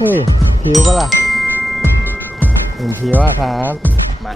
เฮ้ยผิวปะล่ะเห็นผิวอะครับ มา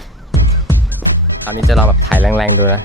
คราวนี้จะลองแบบถ่ายแรงๆดูนะ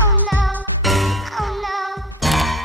Oh no. Oh no.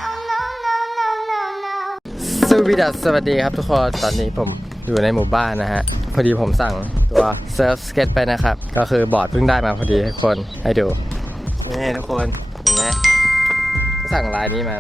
Oh no, no, no, no, no. สวัสดีสวัสดีครับทุกคน ตอนนี้ผมอยู่ในหมู่บ้านนะฮะ พอดีผมสั่งตัวเซิร์ฟสเก็ตไปนะครับ ก็คือบอร์ดเพิ่งได้มาพอดีให้คนให้ดู นี่ทุกคน เห็นไหมก็สั่งร้านนี้มา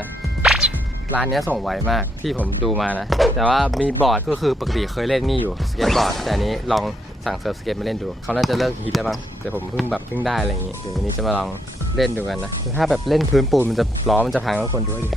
ร้านเนี้ยส่งไวมากที่ผมดูมานะ แต่ว่ามีบอร์ดก็คือปกติเคยเล่นนี่อยู่สเก็ตบอร์ดแต่อันนี้ลองสั่งเซิร์ฟสเก็ตมาเล่นดู เขาน่าจะเลิกฮิตแล้วมั้งแต่ผมเพิ่งแบบเพิ่งได้อะไรอย่างงี้เดี๋ยววันนี้จะมาลองเล่นดูกันนะถ้าแบบเล่นพื้นปูนมันจะล้อมันจะพังทุกคนดูให้ดี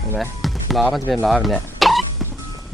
เห็นไหมล้อมันจะเป็นล้อแบบเนี้ย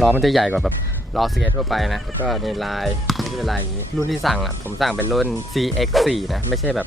ล้อมันจะใหญ่กว่าแบบล้อสเก็ตทั่วไปนะแล้วก็นี่ลายไม่ใช่ลายอย่างนี้รุ่นที่สั่งอะผมสั่งเป็นรุ่น CX4 นะไม่ใช่แบบ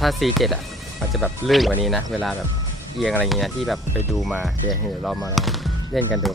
ถ้า C7 อะมันจะแบบลื่นกว่านี้นะ เวลาแบบ เอียงอะไรเงี้ยที่แบบไปดูมาเดี๋ยวเรามาลองเล่นกันดู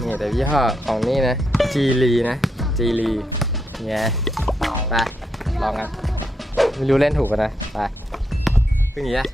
นี่แต่ยี่ห้อของนี่นะจีรีนะจีรีเนี่ยไปลองกันไม่รู้เล่นถูกกันนะไปขึ้นอย่างนี้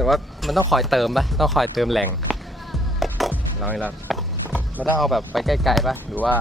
แต่ว่ามันต้องคอยเติมปะต้องคอยเติมแรงลองอีกแล้วมันต้องเอาแบบไปใกล้ๆปะหรือว่า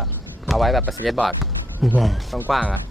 เอาไว้แบบสเก็ตบอร์ดกว้างๆอะ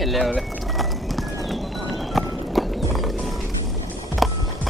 เห็นเร็วเลย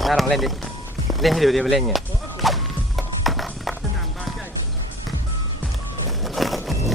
น่าลองเล่นดิ เล่นให้ดูดิมันเล่นไง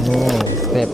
นี่สเต็ป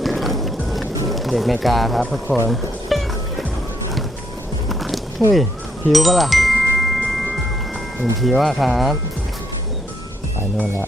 เด็กเมกาครับทุกคน เฮ้ยผิวปะล่ะเห็นผิวอะครับไปโน่นละ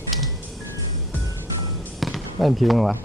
ไม่เป็นผิวยังวะ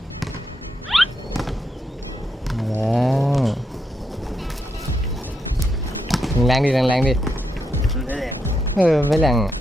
แล้วแรงๆดิแรงๆดิเออไม่แรงอะ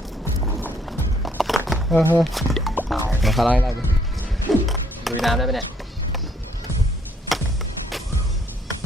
เออเฮ้ยเดี๋ยวเขาลองให้ได้ดิดูน้ำได้ปะเนี่ย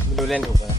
ไม่รู้เล่นถูกไหมอย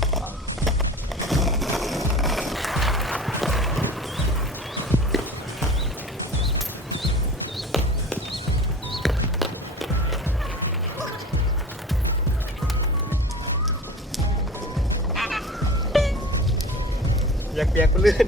เปียกก็ลื่น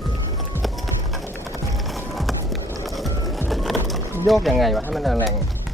โยกยังไงวะให้มันแรงๆ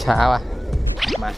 เช้าว่ะ มา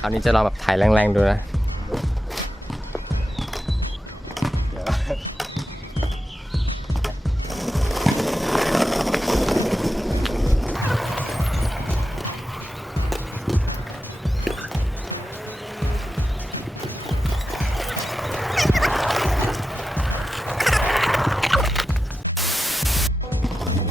คราวนี้จะลองแบบถ่ายแรงๆดูนะ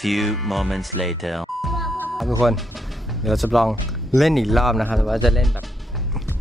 few moments later. ครับทุกคนเดี๋ยวเราจะลองเล่นอีกรอบนะครับแต่ว่าจะเล่นแบบ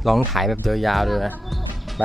ลองถ่ายแบบยาวๆดูนะไป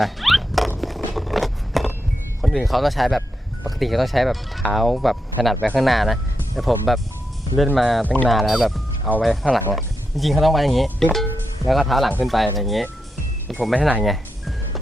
คนอื่นเขาต้องใช้แบบปกติเขาต้องใช้แบบเท้าแบบถนัดไปข้างหน้านะ แต่ผมแบบเล่นมาตั้งนานแล้วแบบเอาไว้ข้างหลังอะจริงๆเขาต้องไว้อย่างนี้ปึ๊บแล้วก็เท้าหลังขึ้นไปอะไรอย่างนี้ ผมไม่ถนัดไง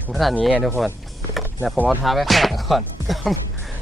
ผมถนัดนี้ไงทุกคนเนี่ยผมเอาเท้าไว้ข้างหลังก่อน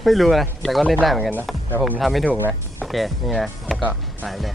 ไม่รู้นะ แต่ก็เล่นได้เหมือนกันนะ แต่ผมทำไม่ถูกนะ โอเค นี่นะ แล้วก็หายเลย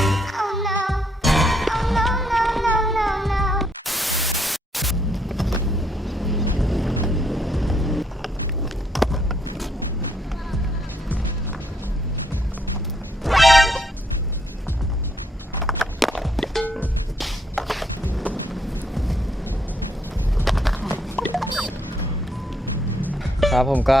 ครับผมก็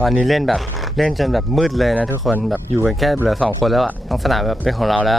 ตอนนี้เล่นแบบเล่นจนแบบมืดเลยนะทุกคนแบบอยู่กันแค่เหลือสองคนแล้วอะทั้งสนามแบบเป็นของเราแล้ว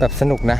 แบบสนุกนะ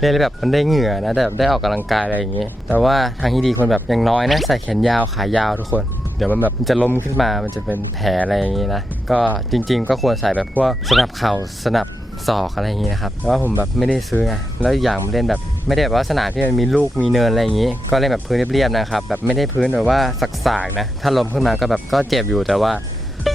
เล่นแล้วแบบมันได้เหงื่อนะแบบได้ออกกำลังกายอะไรอย่างงี้แต่ว่าทางที่ดีคนแบบอย่างน้อยนะใส่แขนยาวขายาวทุกคนเดี๋ยวมันแบบมันจะล้มขึ้นมามันจะเป็นแผลอะไรอย่างงี้นะก็จริง ๆ ก็ควรใส่แบบพวกสนับเข่าสนับศอกอะไรอย่างงี้นะครับแต่ว่าผมแบบไม่ได้ซื้อไงแล้วอย่างมันเล่นแบบ ไม่ได้แบบว่าสนามที่มันมีลูกมีเนินอะไรอย่างงี้ ก็เล่นแบบพื้นเรียบๆนะครับแบบไม่ได้พื้นแบบว่าสากๆนะถ้าล้มขึ้นมาก็แบบก็เจ็บอยู่แต่ว่า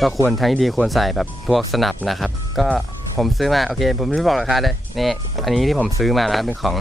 ก็ควรทางที่ดีควรใส่แบบพวกสนับนะครับ ก็ผมซื้อมาโอเค ผมไม่บอกราคาเลยนี่อันนี้ที่ผมซื้อมานะเป็นของ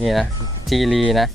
นี่นะจีรีนะ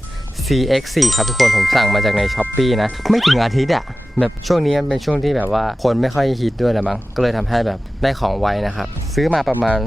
CX4 ครับทุกคนผมสั่งมาจากใน s h อ p e e นะ ไม่ถึงอาทิตย์อะ แบบช่วงนี้มันเป็นช่วงที่แบบว่าคนไม่ค่อยฮิตด้วยแหละมั้งก็เลยทำให้แบบได้ของไวนะครับ ซื้อมาประมาณ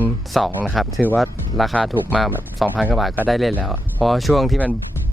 2,200นะครับถือว่าราคาถูกมากแบบ 2,000กว่าบาทก็ได้เล่นแล้ว เพราะช่วงที่มัน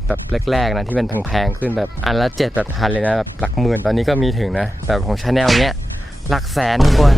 แบบแรกๆนะที่มันแพงๆขึ้นแบบอันละเจ็ดแบบพันเลยนะแบบหลักหมื่นตอนนี้ก็มีถึงนะแต่ของชาแนลเนี้ยหลักแสนทุกคน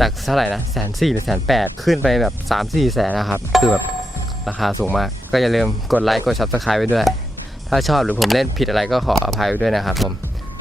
จากเท่าไหร่นะแสนสี่หรือแสนแปดขึ้นไปแบบ3ามสี่แสนนะครับคือแบบราคาสูงมาก ก็อย่าลืมกดไลค์กด subscribe ไว้ด้วย ถ้าชอบหรือผมเล่นผิดอะไรก็ขออภัยไว้ด้วยนะครับผม